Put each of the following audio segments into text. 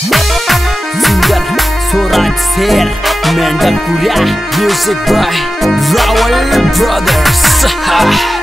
Singer Suraj Ser Mendakura Music by Rawal Brothers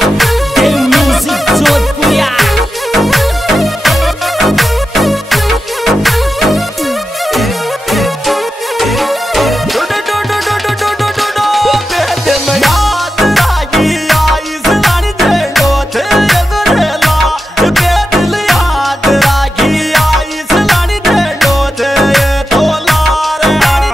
Hey.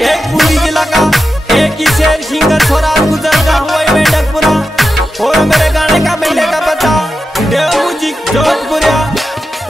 एक पूरी लगा एक ही शेर सिंगर छोरा गुजरता हुआ मेंढक पूरा और मेरे गाने का मेले का पता, देवू जी जोधपुरिया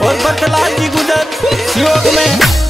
और बटलाल जी गुजर श्लोक में।